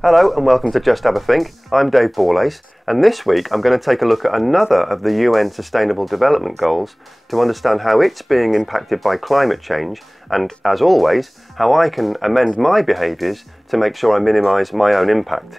Hello and welcome to Just Have a Think. I'm Dave Borlase and this week I'm going to take a look at another of the UN Sustainable Development Goals to understand how it's being impacted by climate change and, as always, how I can amend my behaviours to make sure I minimise my own impact.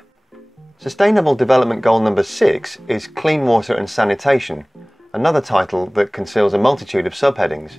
Sustainable Development Goal number 6 is Clean Water and Sanitation, another title that conceals a multitude of subheadings.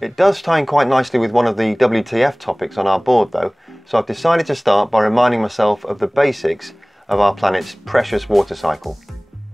It does tie in quite nicely with one of the WTF topics on our board though, so I've decided to start by reminding myself of the basics of our planet's precious water cycle.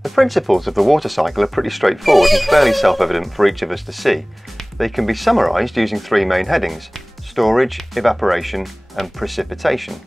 The principles of the water cycle are pretty straightforward and fairly self-evident for each of us to see. They can be summarised using three main headings, storage, evaporation and precipitation.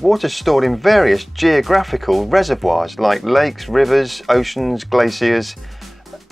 Water is stored in various geographical reservoirs like lakes, rivers, oceans, glaciers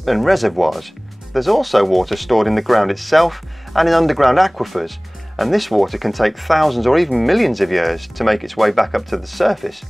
and reservoirs. There's also water stored in the ground itself and in underground aquifers and this water can take thousands or even millions of years to make its way back up to the surface.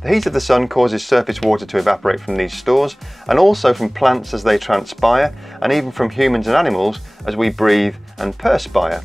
The heat of the sun causes surface water to evaporate from these stores and also from plants as they transpire and even from humans and animals as we breathe and perspire.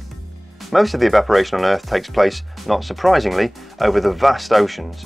Most of the evaporation on Earth takes place, not surprisingly, over the vast oceans.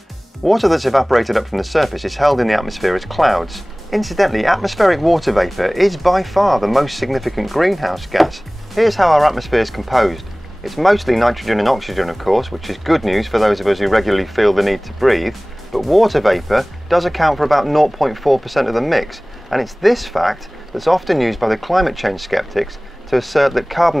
Water that's evaporated up from the surface is held in the atmosphere as clouds. Incidentally, atmospheric water vapour is by far the most significant greenhouse gas. Here's how our atmosphere is composed. It's mostly nitrogen and oxygen of course, which is good news for those of us who regularly feel the need to breathe, but water vapour does account for about 0.4% of the mix, and it's this fact that's often used by the climate change skeptics to assert that carbon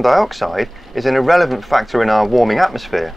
dioxide is an irrelevant factor in our warming atmosphere.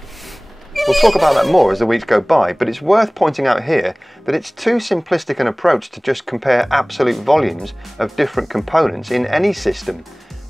We'll talk about that more as the weeks go by, but it's worth pointing out here that it's too simplistic an approach to just compare absolute volumes of different components in any system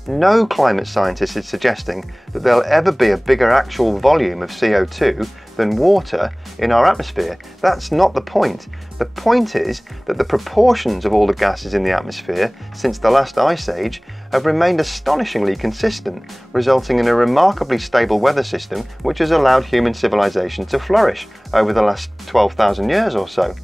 no climate scientist is suggesting that there'll ever be a bigger actual volume of CO2 than water in our atmosphere. That's not the point. The point is that the proportions of all the gases in the atmosphere since the last ice age have remained astonishingly consistent, resulting in a remarkably stable weather system which has allowed human civilization to flourish over the last 12,000 years or so.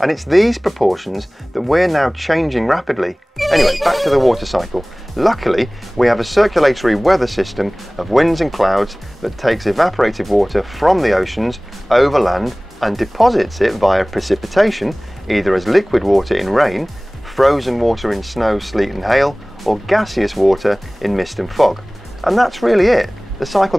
And it's these proportions that we're now changing rapidly. Anyway, back to the water cycle. Luckily, we have a circulatory weather system of winds and clouds that takes evaporated water from the oceans over land and deposits it via precipitation, either as liquid water in rain, frozen water in snow, sleet and hail, or gaseous water in mist and fog. And that's really it. The cycle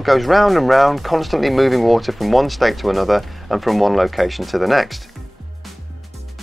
goes round and round, constantly moving water from one state to another and from one location to the next.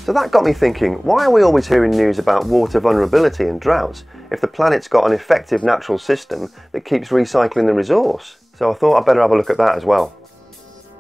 So that got me thinking, why are we always hearing news about water vulnerability and droughts if the planet's got an effective natural system that keeps recycling the resource? So I thought I'd better have a look at that as well.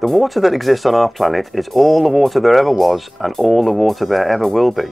The water that exists on our planet is all the water there ever was and all the water there ever will be.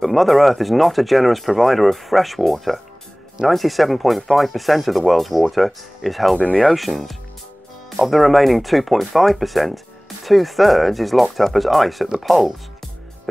But Mother Earth is not a generous provider of fresh water. 97.5% of the world's water is held in the oceans. Of the remaining 2.5%, two thirds is locked up as ice at the poles.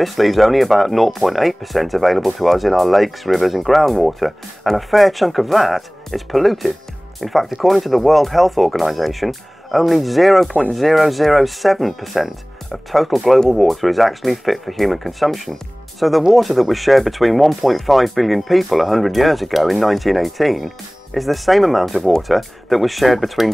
This leaves only about 0.8% available to us in our lakes, rivers and groundwater, and a fair chunk of that is polluted. In fact, according to the World Health Organization, only 0.007% of total global water is actually fit for human consumption. So the water that was shared between 1.5 billion people 100 years ago in 1918 is the same amount of water that was shared between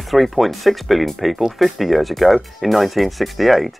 3.6 billion people 50 years ago in 1968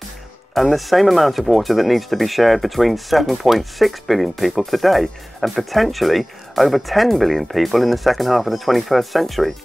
and the same amount of water that needs to be shared between 7.6 billion people today and potentially over 10 billion people in the second half of the 21st century.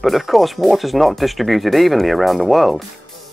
But of course, water's not distributed evenly around the world.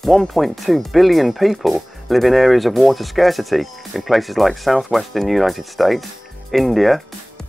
1.2 billion people live in areas of water scarcity in places like southwestern United States, India,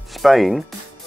Spain,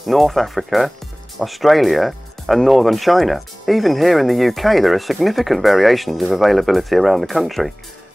North Africa, Australia and northern China. Even here in the UK there are significant variations of availability around the country.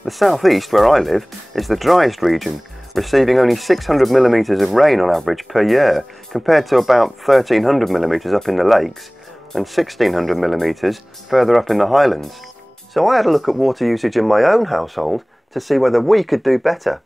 The southeast, where I live, is the driest region, receiving only 600 millimetres of rain on average per year, compared to about 1300 millimetres up in the lakes and 1600 millimetres further up in the highlands. So I had a look at water usage in my own household to see whether we could do better.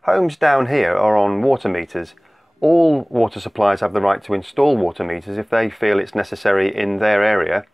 Homes down here are on water meters. All water suppliers have the right to install water meters if they feel it's necessary in their area,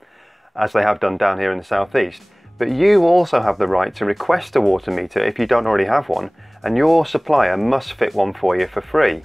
as they have done down here in the southeast. But you also have the right to request a water meter if you don't already have one, and your supplier must fit one for you for free.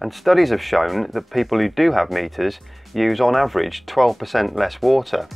And studies have shown that people who do have meters use on average 12% less water.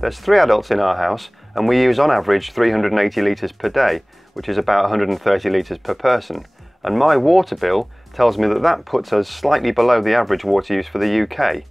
There's three adults in our house and we use on average 380 litres per day, which is about 130 litres per person. And my water bill tells me that that puts us slightly below the average water use for the UK.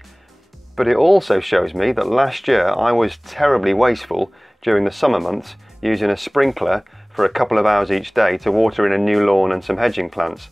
But it also shows me that last year I was terribly wasteful during the summer months using a sprinkler for a couple of hours each day to water in a new lawn and some hedging plants.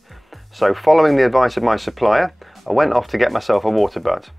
So following the advice of my supplier, I went off to get myself a water butt.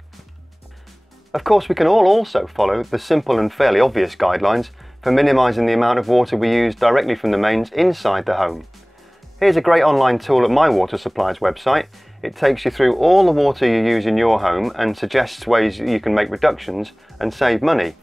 Of course we can all also follow the simple and fairly obvious guidelines for minimising the amount of water we use directly from the mains inside the home. Here's a great online tool at my water supplier's website. It takes you through all the water you use in your home and suggests ways you can make reductions and save money.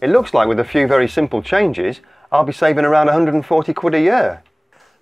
It looks like with a few very simple changes, I'll be saving around 140 quid a year.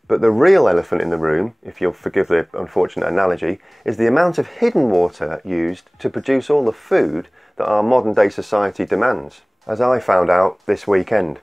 But the real elephant in the room, if you'll forgive the unfortunate analogy, is the amount of hidden water used to produce all the food that our modern day society demands, as I found out this weekend.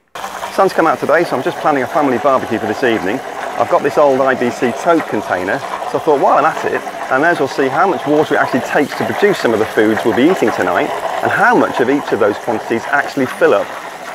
Sun's come out today, so I'm just planning a family barbecue for this evening. I've got this old IBC tote container, so I thought while I'm at it, I may as well see how much water it actually takes to produce some of the foods we'll be eating tonight, and how much of each of those quantities actually fill up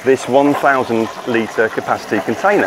this 1000 litre capacity container.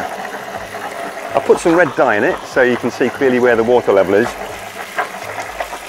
I've put some red dye in it so you can see clearly where the water level is.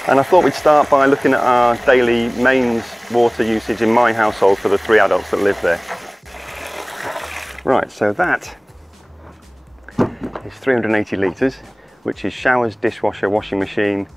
And I thought we'd start by looking at our daily mains water usage in my household for the three adults that live there. Right, so that is 380 litres, which is showers, dishwasher, washing machine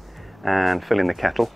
and filling the kettle.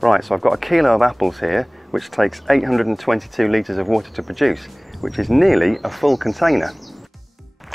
Right, so I've got a kilo of apples here, which takes 822 litres of water to produce, which is nearly a full container.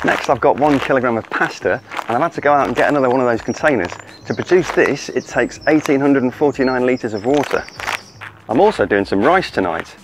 Next I've got one kilogram of pasta and I've had to go out and get another one of those containers. To produce this it takes 1849 litres of water. I'm also doing some rice tonight.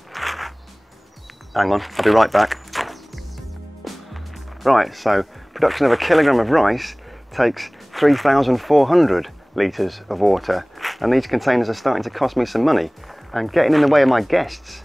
Hang on, I'll be right back. Right, so production of a kilogram of rice takes 3,400 litres of water and these containers are starting to cost me some money and getting in the way of my guests.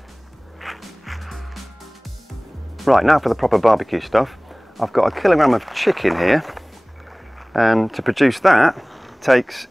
Right, now for the proper barbecue stuff. I've got a kilogram of chicken here and to produce that takes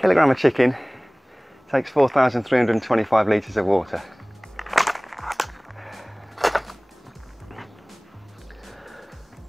kilogram of chicken takes 4,325 litres of water.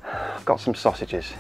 I've got some sausages.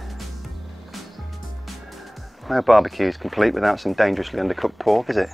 No barbecue is complete without some dangerously undercooked pork, is it?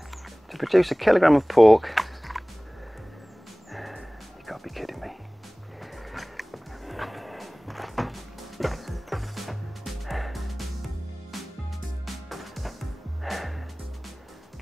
To produce a kilogram of pork,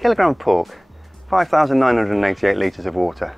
Kilogram of pork, 5,988 litres of water.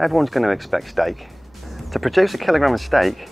Everyone's going to expect steak. To produce a kilogram of steak,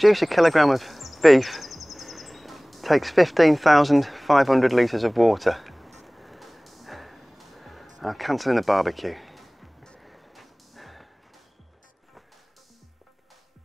produce a kilogram of beef takes 15,500 litres of water. I'm cancelling the barbecue.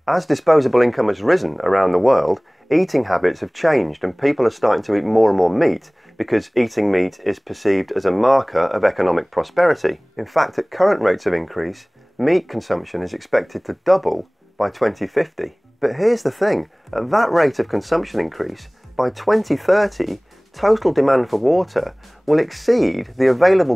As disposable income has risen around the world, eating habits have changed and people are starting to eat more and more meat because eating meat is perceived as a marker of economic prosperity. In fact, at current rates of increase, meat consumption is expected to double by 2050. But here's the thing, at that rate of consumption increase, by 2030, total demand for water will exceed the available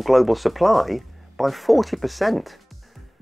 global supply by 40%.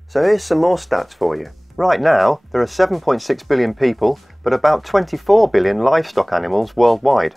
So here's some more stats for you. Right now, there are 7.6 billion people, but about 24 billion livestock animals worldwide.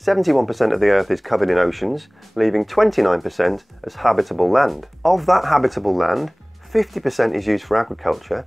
71% of the Earth is covered in oceans, leaving 29% as habitable land. Of that habitable land, 50% is used for agriculture,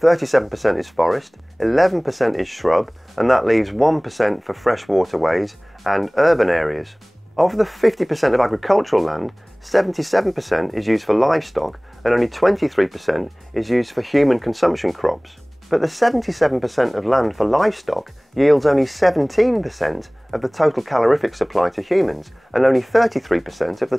37% is forest, 11% is shrub, and that leaves 1% for fresh waterways and urban areas. Of the 50% of agricultural land, 77% is used for livestock and only 23% is used for human consumption crops. But the 77% of land for livestock yields only 17% of the total calorific supply to humans and only 33% of the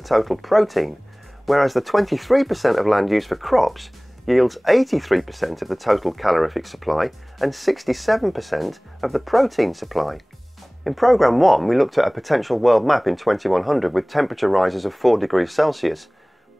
total protein, whereas the 23% of land used for crops yields 83% of the total calorific supply and 67% of the protein supply. In Programme 1 we looked at a potential world map in 2100 with temperature rises of 4 degrees Celsius.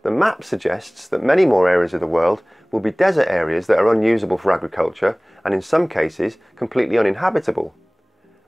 The map suggests that many more areas of the world will be desert areas that are unusable for agriculture and in some cases completely uninhabitable.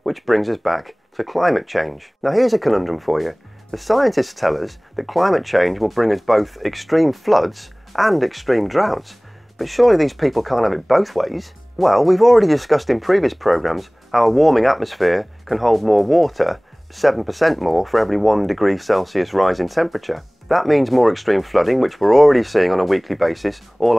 Which brings us back to climate change. Now here's a conundrum for you. The scientists tell us that climate change will bring us both extreme floods and extreme droughts. But surely these people can't have it both ways? Well, we've already discussed in previous programmes how a warming atmosphere can hold more water, 7% more for every 1 degree Celsius rise in temperature. That means more extreme flooding, which we're already seeing on a weekly basis all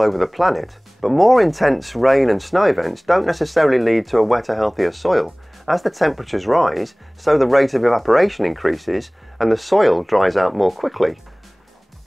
over the planet. But more intense rain and snow events don't necessarily lead to a wetter, healthier soil. As the temperatures rise, so the rate of evaporation increases and the soil dries out more quickly.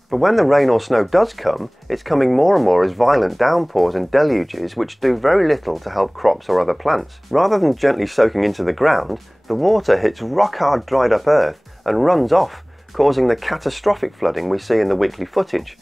But when the rain or snow does come, it's coming more and more as violent downpours and deluges which do very little to help crops or other plants. Rather than gently soaking into the ground, the water hits rock hard dried up earth and runs off, causing the catastrophic flooding we see in the weekly footage.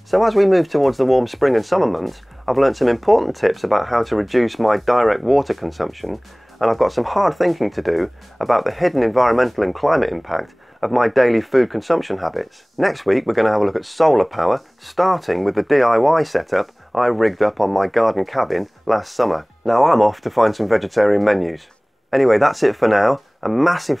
So as we move towards the warm spring and summer months, I've learnt some important tips about how to reduce my direct water consumption and I've got some hard thinking to do about the hidden environmental and climate impact of my daily food consumption habits. Next week we're going to have a look at solar power, starting with the DIY setup I rigged up on my garden cabin last summer. Now I'm off to find some vegetarian menus. Anyway, that's it for now. A massive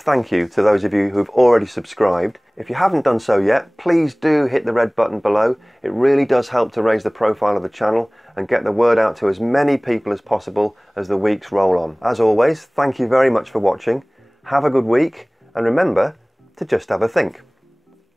thank you to those of you who've already subscribed. If you haven't done so yet, please do hit the red button below. It really does help to raise the profile of the channel and get the word out to as many people as possible as the weeks roll on. As always, thank you very much for watching. Have a good week and remember, to just have a think.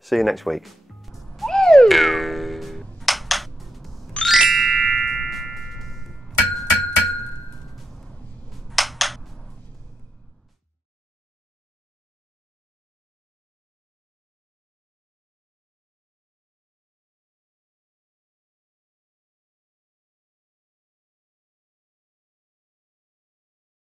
See you next week.